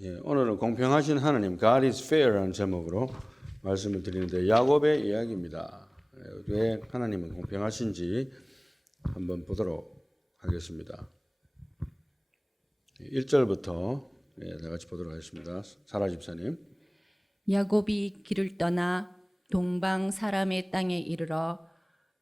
예, 오늘은 공평하신 하나님, God is fair라는 제목으로 말씀을 드리는데 야곱의 이야기입니다. 예, 왜 하나님은 공평하신지 한번 보도록 하겠습니다. 1절부터 예, 다 같이 보도록 하겠습니다. 사라 집사님. 야곱이 길을 떠나 동방 사람의 땅에 이르러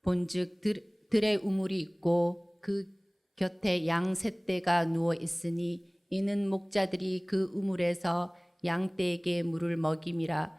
본즉 들, 들의 우물이 있고 그 곁에 양 셋대가 누워 있으니 이는 목자들이 그 우물에서 양떼에게 물을 먹임이라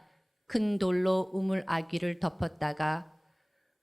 큰 돌로 우물 아귀를 덮었다가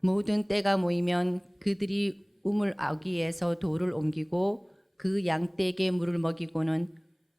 모든 때가 모이면 그들이 우물 아귀에서 돌을 옮기고 그 양떼에게 물을 먹이고는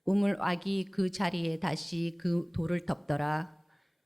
우물 아기 그 자리에 다시 그 돌을 덮더라.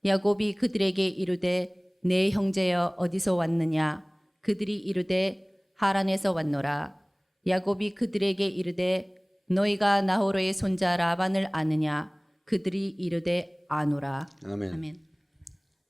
야곱이 그들에게 이르되 내 형제여 어디서 왔느냐? 그들이 이르되 하란에서 왔노라. 야곱이 그들에게 이르되 너희가 나호로의 손자 라반을 아느냐? 그들이 이르되 아노라. 아멘. 아멘.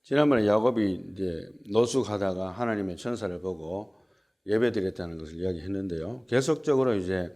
지난번에 야곱이 이제 노숙하다가 하나님의 천사를 보고 예배드렸다는 것을 이야기했는데요. 계속적으로 이제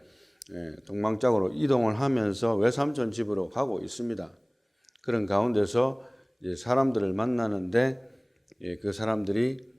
예, 동방쪽으로 이동을 하면서 외삼촌 집으로 가고 있습니다. 그런 가운데서 사람들을 만나는데 예, 그 사람들이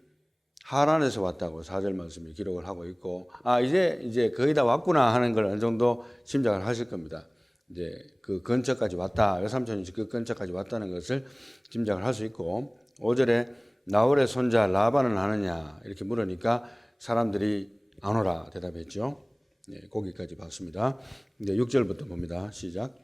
하란에서 왔다고 사절 말씀에 기록을 하고 있고 아 이제 이제 거의 다 왔구나 하는 걸 어느 정도 짐작을 하실 겁니다. 이제 그 근처까지 왔다 외삼촌이 그 근처까지 왔다는 것을 짐작을 할 수 있고 5절에 나홀의 손자 라반은 아느냐 이렇게 물으니까 사람들이 안 오라 대답했죠. 네, 거기까지 봤습니다. 이제 6절부터 봅니다. 시작.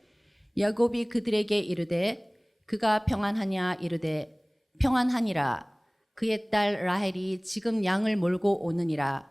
야곱이 그들에게 이르되 그가 평안하냐 이르되 평안하니라 그의 딸 라헬이 지금 양을 몰고 오느니라.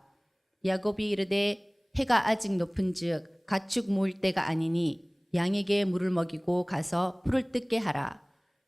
야곱이 이르되 해가 아직 높은즉 가축 모을 때가 아니니 양에게 물을 먹이고 가서 풀을 뜯게 하라.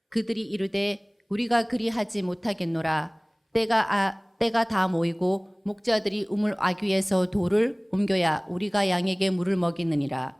그들이 이르되 우리가 그리하지 못하겠노라. 때가 아, 때가 다 모이고 목자들이 우물 아귀에서 돌을 옮겨야 우리가 양에게 물을 먹이느니라.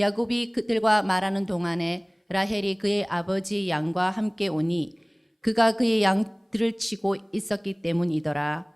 야곱이 그들과 말하는 동안에 라헬이 그의 아버지 양과 함께 오니 그가 그의 양 들을 치고 있었기 때문이더라.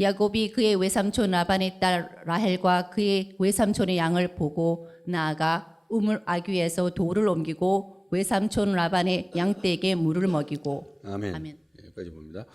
야곱이 그의 외삼촌 라반의 딸 라헬과 그의 외삼촌의 양을 보고 나아가 우물 아귀에서 돌을 옮기고 외삼촌 라반의 양떼에게 물을 먹이고 아멘. 아멘. 예, 여기까지 봅니다.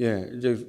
예, 이제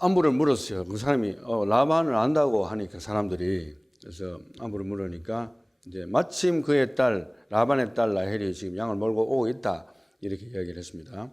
안부를 물었어요. 그 사람이 어, 라반을 안다고 하니까 사람들이 그래서 안부를 물으니까 이제 마침 그의 딸 라반의 딸 라헬이 지금 양을 몰고 오고 있다 이렇게 이야기를 했습니다.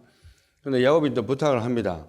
그런데 야곱이 또 부탁을 합니다.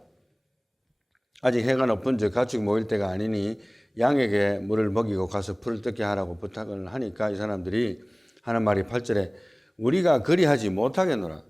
아직 해가 높은 즉 가축 모일 때가 아니니 양에게 물을 먹이고 가서 풀을 뜯게 하라고 부탁을 하니까 이 사람들이 하는 말이 8절에 우리가 그리하지 못하겠노라.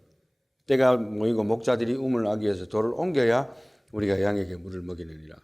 때가 모이고 목자들이 우물 아기에서 돌을 옮겨야 우리가 양에게 물을 먹이느니라.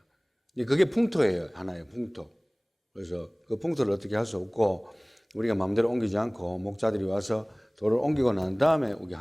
이 그게 풍토예요. 하나의 풍토. 그래서 그 풍토를 어떻게 할 수 없고 우리가 마음대로 옮기지 않고 목자들이 와서 돌을 옮기고 난 다음에 우리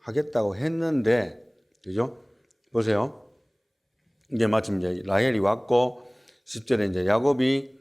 하겠다고 했는데 그죠? 보세요. 이제 마침 이제 라헬이 왔고 10절에 이제 야곱이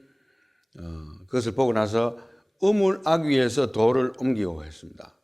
어, 그것을 보고 나서 우물 아귀에서 돌을 옮기고 했습니다.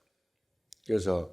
그래서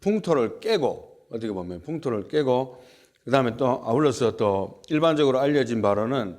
풍토를 깨고 어떻게 보면 풍토를 깨고 그 다음에 또 아울러서 또 일반적으로 알려진 바로는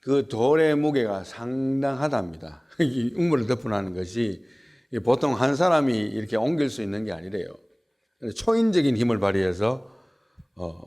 그 돌의 무게가 상당하답니다. 이 우물을 덮어놓는 것이 보통 한 사람이 이렇게 옮길 수 있는 게 아니래요. 초인적인 힘을 발휘해서 어,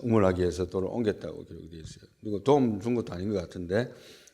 우물하기에서 돌을 옮겼다고 기록이 되어 있어요. 누구 도움 준 것도 아닌 것 같은데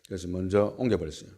그래서 먼저 옮겨버렸어요.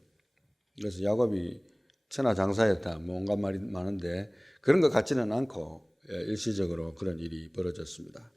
그래서 야곱이 천하장사였다. 뭐 온갖 말이 많은데 그런 것 같지는 않고 예, 일시적으로 그런 일이 벌어졌습니다.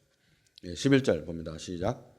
예, 11절 봅니다. 시작.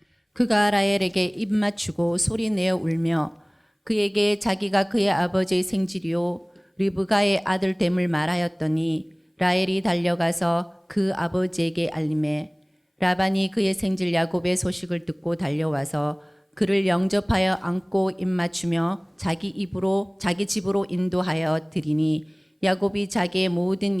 그가 라헬에게 입 맞추고 소리 내어 울며 그에게 자기가 그의 아버지의 생질이요 리브가의 아들 됨을 말하였더니 라헬이 달려가서 그 아버지에게 알림해 라반이 그의 생질 야곱의 소식을 듣고 달려와서 그를 영접하여 안고 입 맞추며 자기 입으로 자기 집으로 인도하여 드리니 야곱이 자기의 모든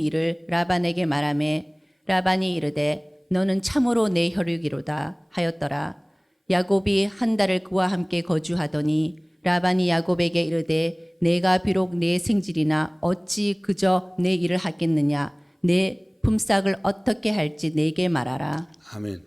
일을 라반에게 말하매 라반이 이르되 너는 참으로 내 혈육이로다 하였더라. 야곱이 한 달을 그와 함께 거주하더니 라반이 야곱에게 이르되 내가 비록 내 생질이나 어찌 그저 내 일을 하겠느냐 내 품삯을 어떻게 할지 내게 말하라 아멘.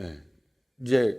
예. 이제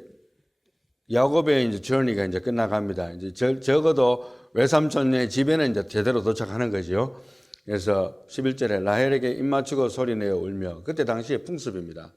야곱의 이제 journey가 이제 끝나갑니다. 이제 적, 적어도 외삼촌의 집에는 이제 제대로 도착하는 거죠. 그래서 11절에 라헬에게 입 맞추고 소리내어 울며 그때 당시에 풍습입니다.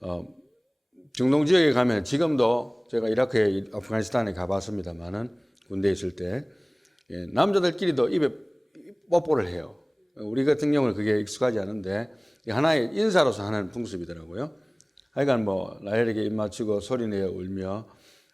어, 중동 지역에 가면 지금도 제가 이라크에 아프가니스탄에 가봤습니다만은 군대에 있을 때 예, 남자들끼리도 입에 뽀뽀를 해요. 우리 같은 경우는 그게 익숙하지 않은데 하나의 인사로서 하는 풍습이더라고요. 하여간 뭐 라헬에게 입 맞추고 소리내어 울며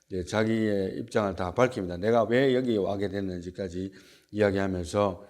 이제 자기의 입장을 다 밝힙니다. 내가 왜 여기 와게 됐는지까지 이야기하면서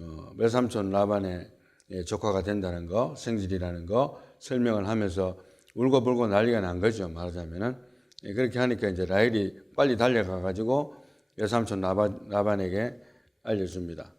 어, 외삼촌 라반의 예, 조카가 된다는 거, 생질이라는 거 설명을 하면서 울고불고 난리가 난 거죠. 말하자면은 예, 그렇게 하니까 이제 라헬이 빨리 달려가 가지고 외삼촌 라반, 라반에게 알려줍니다.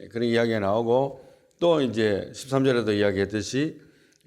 예, 그런 이야기가 나오고 또 이제 13절에도 이야기했듯이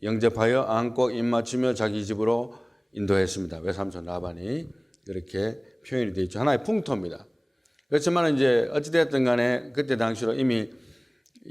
영접하여 안고 입 맞추며 자기 집으로 인도했습니다. 외삼촌 라반이 그렇게 표현이 되어 있죠. 하나의 풍토입니다. 그렇지만 이제 어찌됐든 간에 그때 당시로 이미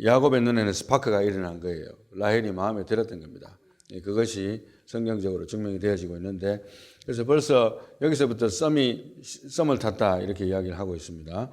야곱의 눈에는 스파크가 일어난 거예요. 라헬이 마음에 들었던 겁니다. 예, 그것이 성경적으로 증명이 되어지고 있는데 그래서 벌써 여기서부터 썸이 썸을 탔다 이렇게 이야기를 하고 있습니다.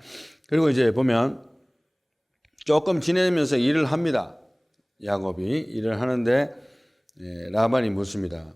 그리고 이제 보면 조금 지내면서 일을 합니다. 야곱이 일을 하는데 예, 라반이 묻습니다.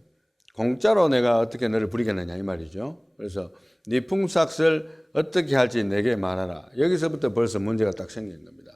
공짜로 내가 어떻게 너를 부리겠느냐 이 말이죠. 그래서 네 품삯을 어떻게 할지 내게 말하라. 여기서부터 벌써 문제가 딱 생긴 겁니다.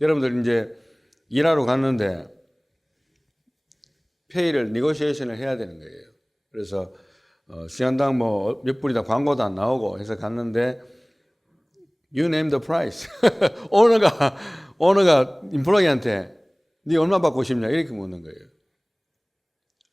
여러분들 이제 일하러 갔는데 페이를 니고시에이션을 해야 되는 거예요. 그래서 어, 시간당 뭐 몇 불이다 광고도 안 나오고 해서 갔는데 You name the price. 오너가 오너가 임플로이한테 네 얼마 받고 싶냐 이렇게 묻는 거예요.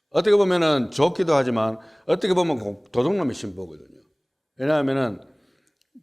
어떻게 보면은 좋기도 하지만 어떻게 보면 공- 도둑놈의 심보거든요. 왜냐하면은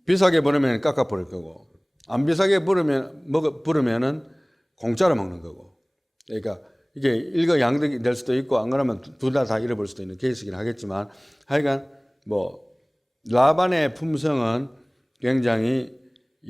비싸게 부르면 깎아 버릴 거고 안 비싸게 부르면 먹어 부르면은 공짜로 먹는 거고. 그러니까 이게 일거양득이 될 수도 있고 안 그러면 둘 다 다 잃어버릴 수도 있는 케이스긴 하겠지만 하여간 뭐 라반의 품성은 굉장히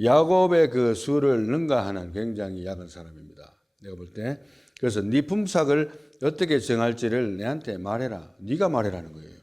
야곱의 그 수를 능가하는 굉장히 약한 사람입니다. 내가 볼 때. 그래서 네 품삯을 어떻게 정할지를 내한테 말해라. 네가 말해라는 거예요.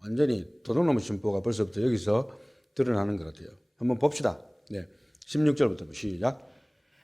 완전히 도둑놈의 심보가 벌써부터 여기서 드러나는 것 같아요. 한번 봅시다. 네. 16절부터 시작.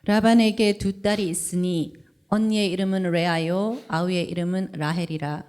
라반에게 두 딸이 있으니 언니의 이름은 레아요 아우의 이름은 라헬이라.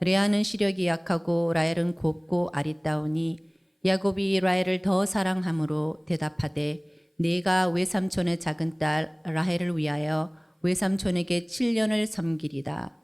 레아는 시력이 약하고 라헬은 곱고 아리따우니 야곱이 라헬을 더 사랑함으로 대답하되 내가 외삼촌의 작은 딸 라헬을 위하여 외삼촌에게 7년을 섬기리다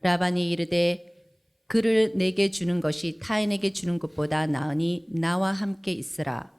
라반이 이르되 그를 내게 주는 것이 타인에게 주는 것보다 나으니 나와 함께 있으라.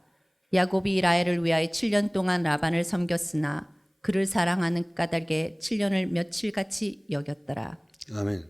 야곱이 라헬을 위하여 7년 동안 라반을 섬겼으나 그를 사랑하는 까닭에 7년을 며칠같이 여겼더라. 아멘.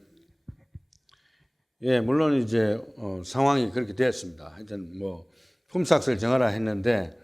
예, 물론 이제 어, 상황이 그렇게 됐습니다. 하여튼 뭐 품삯을 정하라 했는데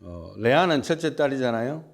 어, 레아는 첫째 딸이잖아요.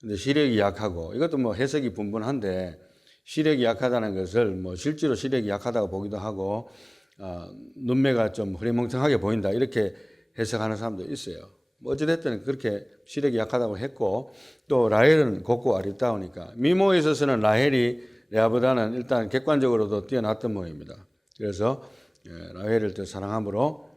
근데 시력이 약하고 이것도 뭐 해석이 분분한데 시력이 약하다는 것을 뭐 실제로 시력이 약하다고 보기도 하고 어, 눈매가 좀 흐리멍텅하게 보인다 이렇게 해석하는 사람도 있어요. 뭐 어찌됐든 그렇게 시력이 약하다고 했고 또 라헬은 곱고 아리따우니까 미모에 있어서는 라헬이 레아보다는 일단 객관적으로도 뛰어났던 모양입니다. 그래서 예, 라헬을 더 사랑함으로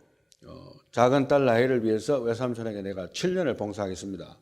어, 작은 딸 라헬을 위해서 외삼촌에게 내가 7년을 봉사하겠습니다.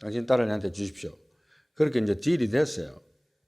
당신 딸을 내한테 주십시오. 그렇게 이제 딜이 됐어요.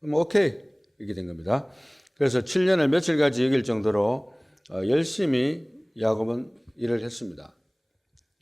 그럼 오케이 이렇게 된 겁니다. 그래서 7년을 며칠까지 여길 정도로 어, 열심히 야곱은 일을 했습니다.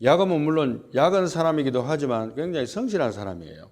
야곱은 물론 야근 사람이기도 하지만 굉장히 성실한 사람이에요.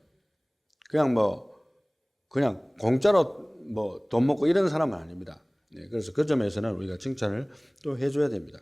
그냥 뭐 그냥 공짜로 뭐 돈 먹고 이런 사람은 아닙니다. 네, 그래서 그 점에서는 우리가 칭찬을 또 해줘야 됩니다.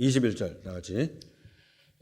21절 다 같이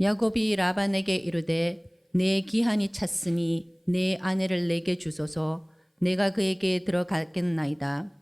야곱이 라반에게 이르되 내 기한이 찼으니 내 아내를 내게 주소서 내가 그에게 들어가겠나이다.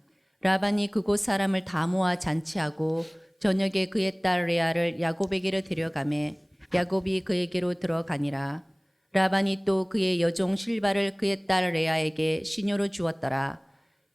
라반이 그곳 사람을 다 모아 잔치하고 저녁에 그의 딸 레아를 야곱에게로 데려가매 야곱이 그에게로 들어가니라. 라반이 또 그의 여종 실바를 그의 딸 레아에게 시녀로 주었더라.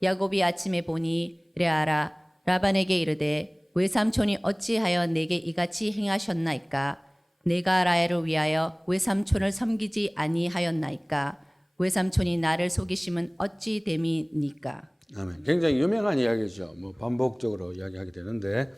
야곱이 아침에 보니 레아라 라반에게 이르되 외삼촌이 어찌하여 내게 이같이 행하셨나이까 내가 라헬을 위하여 외삼촌을 섬기지 아니하였나이까 외삼촌이 나를 속이심은 어찌 됨이니까 아멘. 굉장히 유명한 이야기죠. 뭐 반복적으로 이야기하게 되는데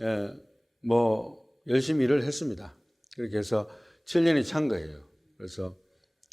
예, 뭐 열심히 일을 했습니다. 그렇게 해서 7년이 찬 거예요. 그래서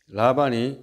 라반이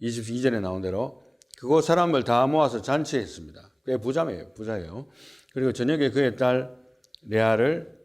22절에 나온 대로 그곳 사람을 다 모아서 잔치했습니다. 꽤 부자예요, 부자예요. 그리고 저녁에 그의 딸 레아를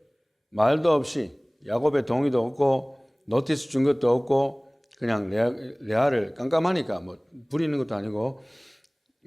말도 없이 야곱의 동의도 없고 노티스 준 것도 없고 그냥 레아, 레아를 깜깜하니까 뭐 부리는 것도 아니고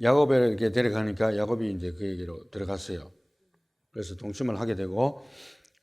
야곱에게 데려가니까 야곱이 이제 그에게로 들어갔어요. 그래서 동침을 하게 되고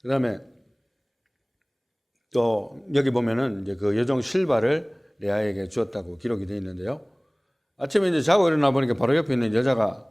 그 다음에 또 여기 보면은 이제 그 여종 실바를 레아에게 주었다고 기록이 되어 있는데요. 아침에 이제 자고 일어나 보니까 바로 옆에 있는 여자가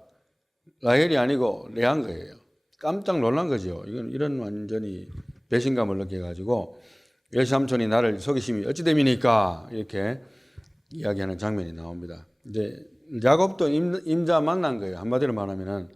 라헬이 아니고 레아인 거예요. 깜짝 놀란 거죠. 이건 이런 완전히 배신감을 느껴 가지고 열삼촌이 나를 속이심이 어찌 됨이니까 이렇게 이야기하는 장면이 나옵니다. 이제 야곱도 임, 임자 만난 거예요. 한마디로 말하면은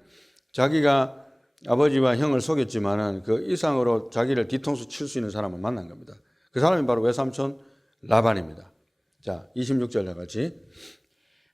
자기가 아버지와 형을 속였지만은 그 이상으로 자기를 뒤통수 칠 수 있는 사람을 만난 겁니다. 그 사람이 바로 외삼촌 라반입니다. 자, 26절 같이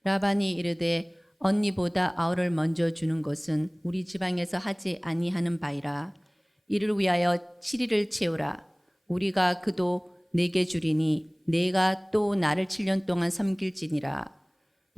라반이 이르되 언니보다 아우를 먼저 주는 것은 우리 지방에서 하지 아니하는 바이라 이를 위하여 7일을 채우라 우리가 그도 내게 주리니 내가 또 나를 7년 동안 섬길지니라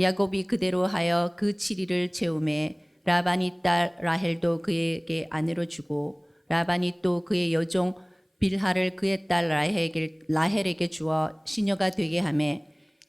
야곱이 그대로 하여 그 7일을 채우매 라반이 딸 라헬도 그에게 아내로 주고 라반이 또 그의 여종 빌하를 그의 딸 라헬에게, 라헬에게 주어 시녀가 되게 하매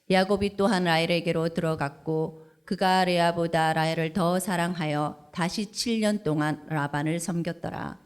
야곱이 또한 라헬에게로 들어갔고 그가 레아보다 라헬을 더 사랑하여 다시 7년 동안 라반을 섬겼더라.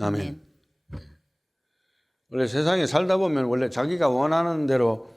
아멘. 원래 세상에 살다 보면 원래 자기가 원하는 대로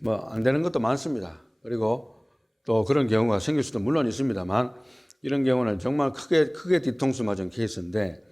뭐 안 되는 것도 많습니다. 그리고 또 그런 경우가 생길 수도 물론 있습니다만 이런 경우는 정말 크게 크게 뒤통수 맞은 케이스인데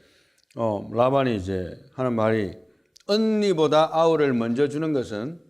어, 라반이 이제 하는 말이 언니보다 아우를 먼저 주는 것은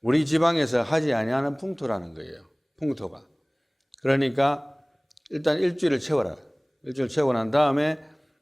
우리 지방에서 하지 아니하는 풍토라는 거예요. 풍토가. 그러니까 일단 일주일을 채워라. 일주일 채우고 난 다음에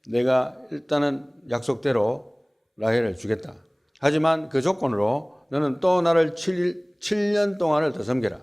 내가 일단은 약속대로 라헬을 주겠다. 하지만 그 조건으로 너는 또 나를 7, 7년 동안을 더 섬겨라.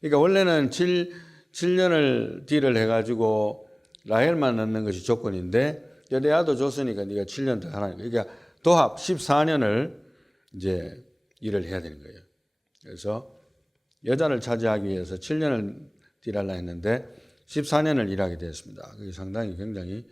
그러니까 원래는 7, 7년을 딜을 해가지고 라헬만 넣는 것이 조건인데 레아도 줬으니까 네가 7년 더 거예요. 그러니까 도합 14년을 이제 일을 해야 되는 거예요. 그래서 여자를 차지하기 위해서 7년을 딜하려 했는데 14년을 일하게 되었습니다. 그게 상당히 굉장히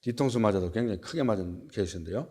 뒤통수 맞아도 굉장히 크게 맞은 케이스인데요.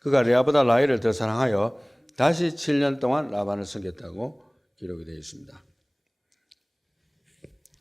그가 레아보다 라헬을 더 사랑하여 다시 7년 동안 라반을 섬겼다고 기록이 되어 있습니다.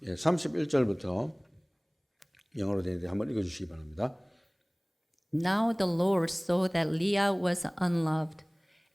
예, 31절부터 영어로 되어 있는데 한번 읽어주시기 바랍니다. Now the Lord saw that Leah was unloved,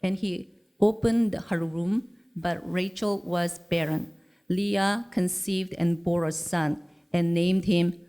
and he opened her womb, but Rachel was barren. Leah conceived and bore a son, and named him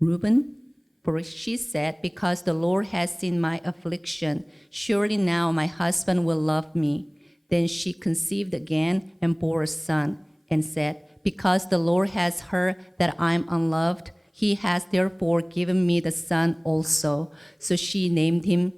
Reuben. For she said, Because the Lord has seen my affliction, surely now my husband will love me. Then she conceived again and bore a son, and said, Because the Lord has heard that I am unloved, he has therefore given me the son also. So she named him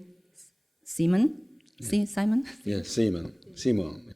Simon. Si- Simon? 예, 시몬, 시몬.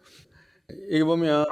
여기 보면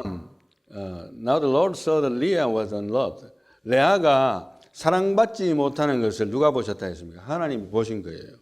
어, Now the Lord saw that Leah was unloved. 레아가 사랑받지 못하는 것을 누가 보셨다 했습니까? 하나님이 보신 거예요.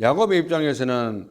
야곱의 입장에서는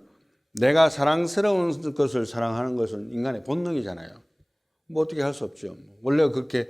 내가 사랑스러운 것을 사랑하는 것은 인간의 본능이잖아요. 뭐 어떻게 할 수 없죠. 원래 그렇게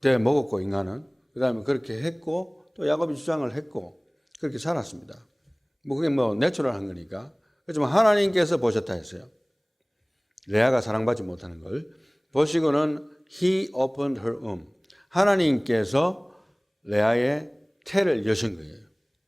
돼 먹었고 인간은 그다음에 그렇게 했고 또 야곱이 주장을 했고 그렇게 살았습니다. 뭐 그게 뭐 내추럴한 거니까. 그렇지만 하나님께서 보셨다 했어요. 레아가 사랑받지 못하는 걸 보시고는 he opened her womb. 하나님께서 레아의 태를 여신 거예요.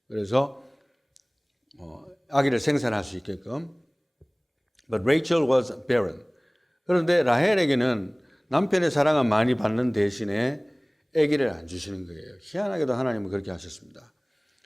그래서 어, 아기를 생산할 수 있게끔. But Rachel was barren. 그런데 라헬에게는 남편의 사랑은 많이 받는 대신에 아기를 안 주시는 거예요. 희한하게도 하나님은 그렇게 하셨습니다.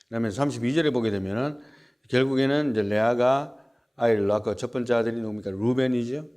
그다음에 32절에 보게 되면은 결국에는 이제 레아가 아이를 낳고 첫 번째 아들이 누굽니까? 루벤이죠.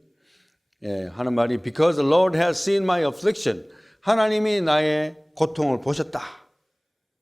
예, 하는 말이 because the Lord has seen my affliction. 하나님이 나의 고통을 보셨다.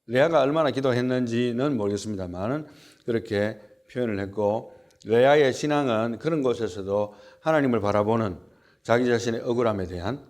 레아가 얼마나 기도했는지는 모르겠습니다만은 그렇게 표현을 했고 레아의 신앙은 그런 곳에서도 하나님을 바라보는 자기 자신의 억울함에 대한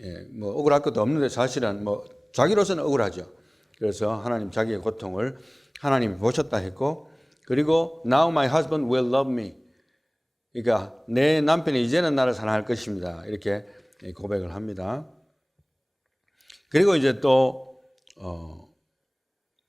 예, 뭐 억울할 것도 없는데 사실은 뭐 자기로서는 억울하죠. 그래서 하나님 자기의 고통을 하나님이 보셨다 했고 그리고 now my husband will love me. 그러니까 내 남편이 이제는 나를 사랑할 것입니다. 이렇게 고백을 합니다. 그리고 이제 또 어,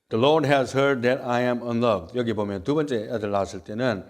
The Lord has heard that I am unloved. 여기 보면 두 번째 아들 낳았을 때는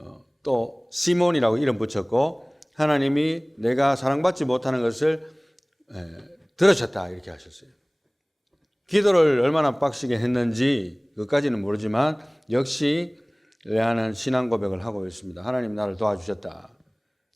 어, 또 시몬이라고 이름 붙였고 하나님이 내가 사랑받지 못하는 것을 에, 들으셨다 이렇게 하셨어요. 기도를 얼마나 빡시게 했는지 그까지는 모르지만 역시 레아는 신앙 고백을 하고 있습니다. 하나님 나를 도와주셨다.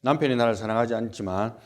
남편이 나를 사랑하지 않지만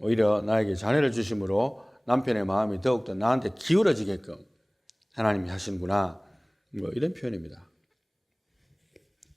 오히려 나에게 자녀를 주심으로 남편의 마음이 더욱더 나한테 기울어지게끔 하나님이 하시는구나. 뭐 이런 표현입니다.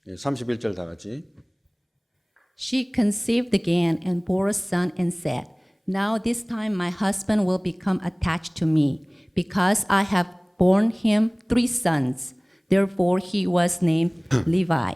예, 31절 다 같이. She conceived again and bore a son and said, Now this time my husband will become attached to me, because I have borne him three sons. Therefore he was named Levi.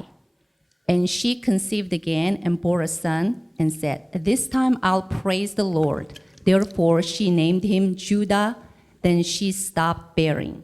And she conceived again and bore a son and said, This time I'll praise the Lord. Therefore she named him Judah. Then she stopped bearing.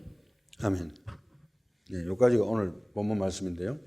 아멘. 네, 여기까지가 오늘 본문 말씀인데요.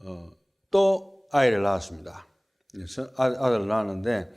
어, 또 아이를 낳았습니다. 그래서 아, 아들을 낳았는데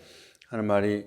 하는 말이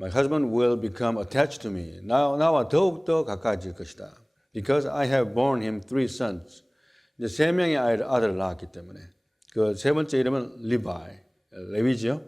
My husband will become attached to me. 나, 나와 더욱더 가까워질 것이다. Because I have borne him three sons. 이제 세 명의 아이를, 아들을 낳았기 때문에 그 세 번째 이름은 리바이, 레위지요.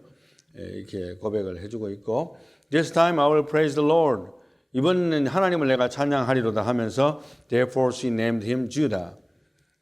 예, 이렇게 고백을 해주고 있고 This time I will praise the Lord. 이번에는 하나님을 내가 찬양하리로다 하면서 Therefore she named him Judah.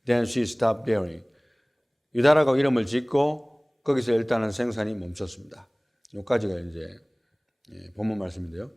Then she stopped bearing. 유다라고 이름을 짓고 거기서 일단은 생산이 멈췄습니다. 여기까지가 이제 예, 본문 말씀인데요.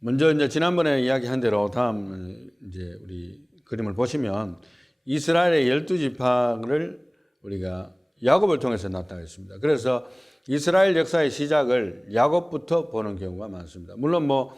먼저 이제 지난번에 이야기한 대로 다음 이제 우리 그림을 보시면 이스라엘의 열두 지파를 우리가 야곱을 통해서 나타냈습니다. 그래서 이스라엘 역사의 시작을 야곱부터 보는 경우가 많습니다. 물론 뭐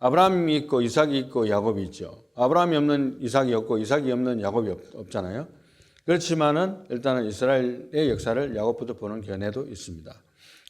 아브라함이 있고 이삭이 있고 야곱이 있죠. 아브라함이 없는 이삭이 없고 이삭이 없는 야곱이 없, 없잖아요. 그렇지만은 일단은 이스라엘의 역사를 야곱부터 보는 견해도 있습니다.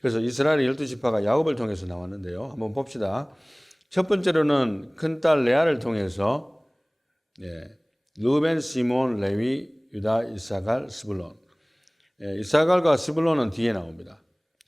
그래서 이스라엘의 열두 지파가 야곱을 통해서 나왔는데요. 한번 봅시다. 첫 번째로는 큰딸 레아를 통해서 예, 루벤, 시몬, 레위, 유다, 이사갈, 스불론. 예, 이사갈과 스불론은 뒤에 나옵니다.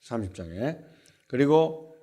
30장에. 그리고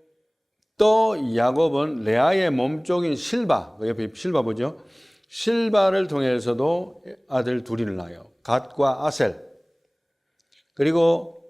또 야곱은 레아의 몸쪽인 실바, 그 옆에 실바 보죠? 실바를 통해서도 아들 둘이를 낳아요. 갓과 아셀. 그리고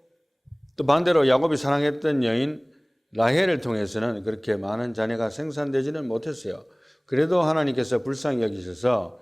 또 반대로 야곱이 사랑했던 여인 라헬을 통해서는 그렇게 많은 자녀가 생산되지는 못했어요. 그래도 하나님께서 불쌍히 여기셔서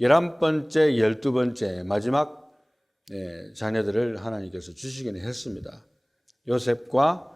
열한 번째, 열두 번째 마지막 예, 자녀들을 하나님께서 주시기는 했습니다. 요셉과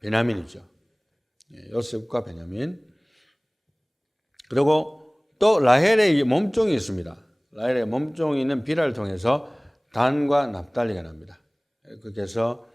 베냐민이죠. 예, 요셉과 베냐민. 그리고 또 라헬의 몸종이 있습니다. 라헬의 몸종이는 비라를 통해서 단과 납달리가 납니다. 그래서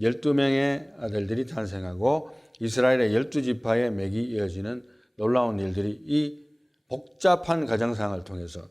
12명의 아들들이 탄생하고 이스라엘의 12지파의 맥이 이어지는 놀라운 일들이 이 복잡한 가정상을 통해서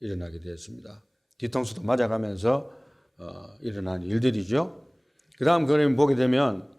일어나게 되었습니다. 뒤통수도 맞아가면서 어, 일어난 일들이죠. 그 다음 그림 보게 되면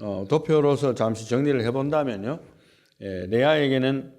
어, 도표로서 잠시 정리를 해본다면요. 예, 레아에게는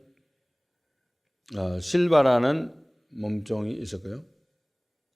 어, 실바라는 몸종이 있었고요.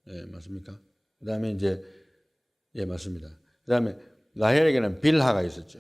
예, 맞습니까? 그 다음에 이제, 예, 맞습니다. 그 다음에 라헬에게는 빌하가 있었죠.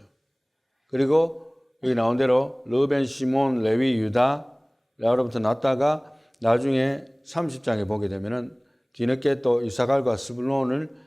그리고 여기 나온 대로 르벤, 시몬, 레위, 유다, 레아로부터 났다가 나중에 30장에 보게 되면은 뒤늦게 또 이사갈과 스불론을 예,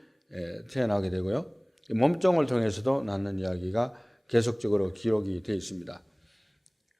태어나게 되고요. 몸종을 통해서도 낳는 이야기가 계속적으로 기록이 되어 있습니다.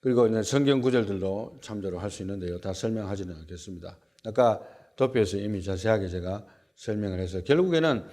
그리고 이제 성경 구절들도 참조를 할 수 있는데요. 다 설명하지는 않겠습니다. 아까 도표에서 이미 자세하게 제가 설명을 해서 결국에는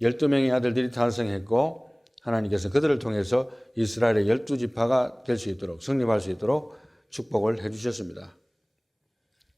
12명의 아들들이 탄생했고 하나님께서 그들을 통해서 이스라엘의 12지파가 될 수 있도록 성립할 수 있도록 축복을 해 주셨습니다.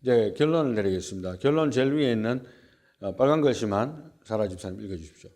이제 결론을 내리겠습니다. 결론 제일 위에 있는 어, 빨간 글씨만 사라 집사님 읽어 주십시오.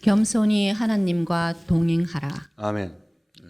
겸손히 하나님과 동행하라. 아멘. 네.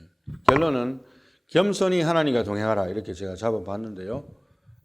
결론은 겸손히 하나님과 동행하라 이렇게 제가 잡아봤는데요.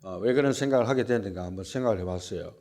어, 왜 그런 생각을 하게 됐는가 한번 생각을 해봤어요.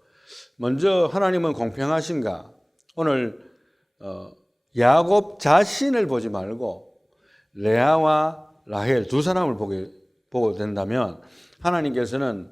먼저 하나님은 공평하신가? 오늘 어, 야곱 자신을 보지 말고 레아와 라헬 두 사람을 보게 보고 된다면 하나님께서는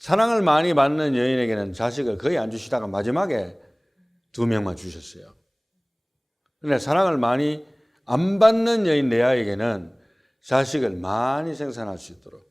사랑을 많이 받는 여인에게는 자식을 거의 안 주시다가 마지막에 두 명만 주셨어요. 그런데 사랑을 많이 안 받는 여인 레아에게는 자식을 많이 생산할 수 있도록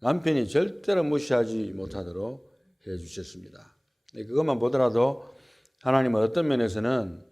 남편이 절대로 무시하지 못하도록 해 주셨습니다. 네, 그것만 보더라도 하나님은 어떤 면에서는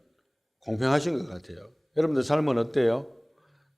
공평하신 것 같아요. 여러분들 삶은 어때요?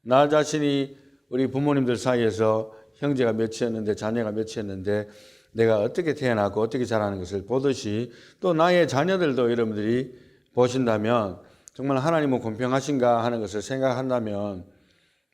나 자신이 우리 부모님들 사이에서 형제가 몇이었는데 자녀가 몇이었는데 내가 어떻게 태어나고 어떻게 자라는 것을 보듯이 또 나의 자녀들도 여러분들이 보신다면 정말 하나님은 공평하신가 하는 것을 생각한다면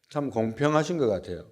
참 공평하신 것 같아요.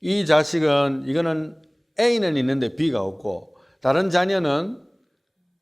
이 자식은 이거는 A는 있는데 B가 없고 다른 자녀는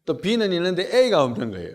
또 B는 있는데 A가 없는 거예요.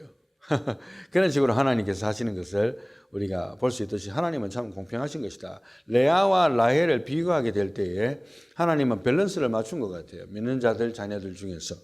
그런 식으로 하나님께서 하시는 것을 우리가 볼 수 있듯이 하나님은 참 공평하신 것이다. 레아와 라헬을 비교하게 될 때에 하나님은 밸런스를 맞춘 것 같아요. 믿는 자들, 자녀들 중에서.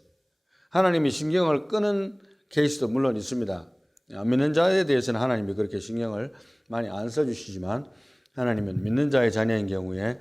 하나님이 신경을 끄는 케이스도 물론 있습니다. 안 믿는 자에 대해서는 하나님이 그렇게 신경을 많이 안 써주시지만 하나님은 믿는 자의 자녀인 경우에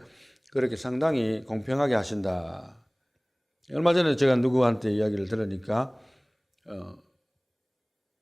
그렇게 상당히 공평하게 하신다. 얼마 전에 제가 누구한테 이야기를 들으니까 어,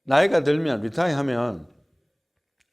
나이가 들면 리타이하면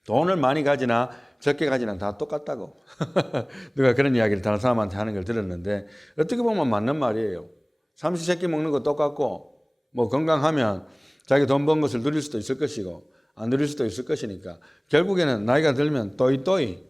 돈을 많이 가지나 적게 가지나 다 똑같다고 누가 그런 이야기를 다른 사람한테 하는 걸 들었는데 어떻게 보면 맞는 말이에요. 삼시세끼 먹는 거 똑같고 뭐 건강하면 자기 돈 번 것을 누릴 수도 있을 것이고 안 누릴 수도 있을 것이니까 결국에는 나이가 들면 또이또이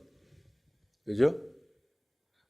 그죠?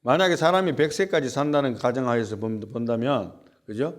만약에 사람이 100세까지 산다는 가정하에서 본- 본다면 그죠?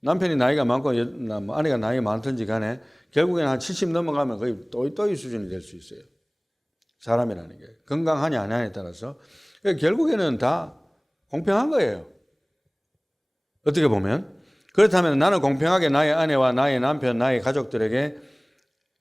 남편이 나이가 많고 뭐 아내가 나이가 많든지 간에 결국에는 한 70 넘어가면 거의 또이또이 수준이 될 수 있어요. 사람이라는 게 건강하냐 안 하냐에 따라서 그러니까 결국에는 다 공평한 거예요. 어떻게 보면 그렇다면 나는 공평하게 나의 아내와 나의 남편, 나의 가족들에게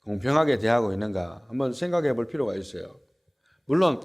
공평하게 대하고 있는가 한번 생각해 볼 필요가 있어요. 물론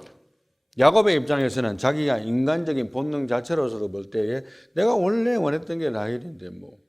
야곱의 입장에서는 자기가 인간적인 본능 자체로서도 볼 때에 내가 원래 원했던 게 라헬인데 뭐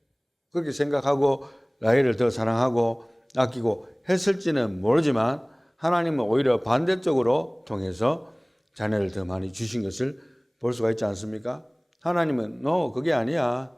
그렇게 생각하고 라헬을 더 사랑하고 아끼고 했을지는 모르지만 하나님은 오히려 반대쪽으로 통해서 자녀를 더 많이 주신 것을 볼 수가 있지 않습니까? 하나님은 너 그게 아니야.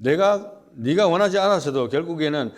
내가 네가 원하지 않았어도 결국에는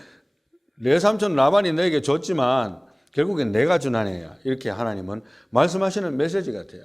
내 삼촌 라반이 너에게 줬지만 결국엔 내가 준 아내야. 이렇게 하나님은 말씀하시는 메시지 같아요.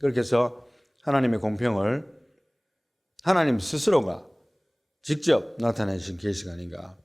그렇게 해서 하나님의 공평을 하나님 스스로가 직접 나타내신 계시가 아닌가.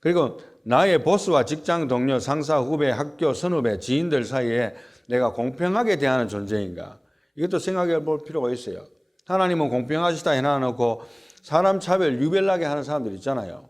그리고 나의 보스와 직장 동료, 상사, 후배, 학교, 선후배, 지인들 사이에 내가 공평하게 대하는 존재인가. 이것도 생각해 볼 필요가 있어요. 하나님은 공평하시다 해놔놓고 사람 차별 유별나게 하는 사람들 있잖아요.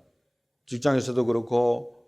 직장에서도 그렇고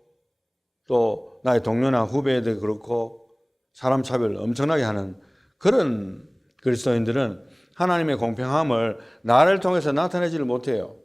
또 나의 동료나 후배들 그렇고 사람 차별 엄청나게 하는 그런 그리스도인들은 하나님의 공평함을 나를 통해서 나타내지를 못해요.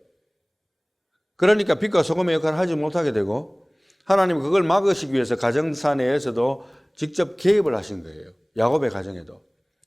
그러니까 빛과 소금의 역할을 하지 못하게 되고 하나님 그걸 막으시기 위해서 가정사 내에서도 직접 개입을 하신 거예요. 야곱의 가정에도.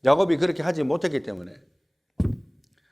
야곱이 그렇게 하지 못했기 때문에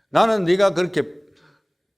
나는 네가 그렇게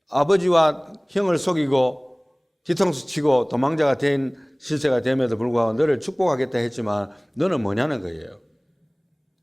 아버지와 형을 속이고 뒤통수 치고 도망자가 된 실세가 됨에도 불구하고 너를 축복하겠다 했지만 너는 뭐냐는 거예요.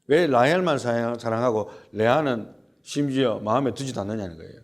왜 라헬만 사랑- 사랑하고 레아는 심지어 마음에 두지도 않느냐는 거예요.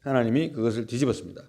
하나님이 그것을 뒤집었습니다.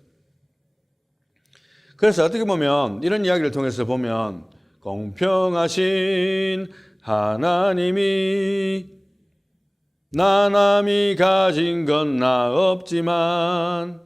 그래서 어떻게 보면 이런 이야기를 통해서 보면 공평하신 하나님이 나 남이 가진 건 나 없지만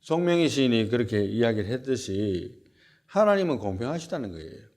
송명희 시인이 그렇게 이야기를 했듯이 하나님은 공평하시다는 거예요.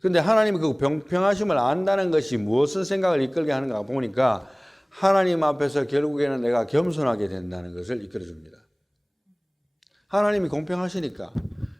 근데 하나님이 그 공평하심을 안다는 것이 무엇을 생각을 이끌게 하는가 보니까 하나님 앞에서 결국에는 내가 겸손하게 된다는 것을 이끌어줍니다. 하나님이 공평하시니까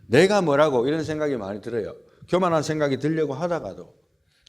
내가 뭐라고 이런 생각이 많이 들어요. 교만한 생각이 들려고 하다가도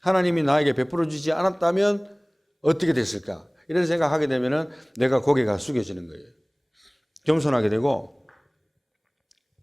하나님이 나에게 베풀어 주지 않았다면 어떻게 됐을까? 이런 생각하게 되면은 내가 고개가 숙여지는 거예요. 겸손하게 되고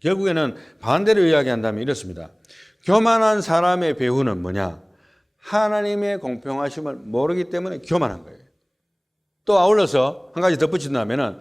결국에는 반대로 이야기한다면 이렇습니다. 교만한 사람의 배후는 뭐냐? 하나님의 공평하심을 모르기 때문에 교만한 거예요. 또 아울러서 한 가지 덧붙인다면은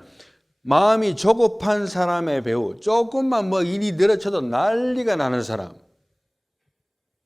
마음이 조급한 사람의 배우, 조금만 뭐 일이 늘어쳐도 난리가 나는 사람.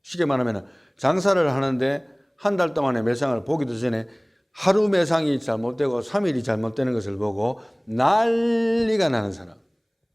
쉽게 말하면 장사를 하는데 한 달 동안의 매상을 보기도 전에 하루 매상이 잘못되고 3일이 잘못되는 것을 보고 난리가 나는 사람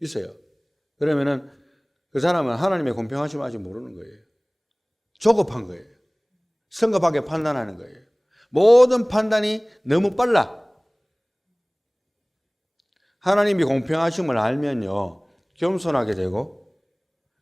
있어요. 그러면은 그 사람은 하나님의 공평하심을 아직 모르는 거예요. 조급한 거예요. 성급하게 판단하는 거예요. 모든 판단이 너무 빨라. 하나님이 공평하심을 알면요. 겸손하게 되고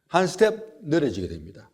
한 스텝 느려지게 됩니다.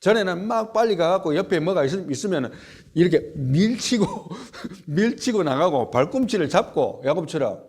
전에는 막 빨리 가갖고 옆에 뭐가 있- 있으면 이렇게 밀치고 밀치고 나가고 발꿈치를 잡고 야곱처럼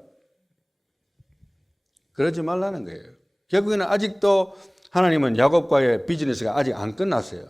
그러지 말라는 거예요. 결국에는 아직도 하나님은 야곱과의 비즈니스가 아직 안 끝났어요.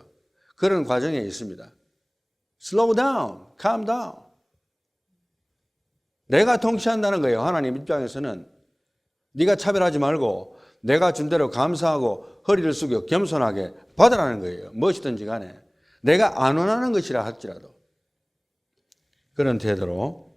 그런 과정에 있습니다. Slow down, calm down. 내가 통치한다는 거예요. 하나님 입장에서는 네가 차별하지 말고 내가 준 대로 감사하고 허리를 숙여 겸손하게 받으라는 거예요. 무엇이든지 간에 내가 안 원하는 것이라 할지라도 그런 태도로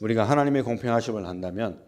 우리가 하나님의 공평하심을 한다면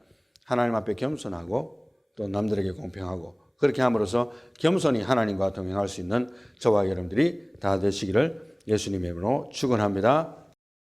하나님 앞에 겸손하고 또 남들에게 공평하고 그렇게 함으로써 겸손히 하나님과 동행할 수 있는 저와 여러분들이 다 되시기를 예수님의 이름으로 축원합니다.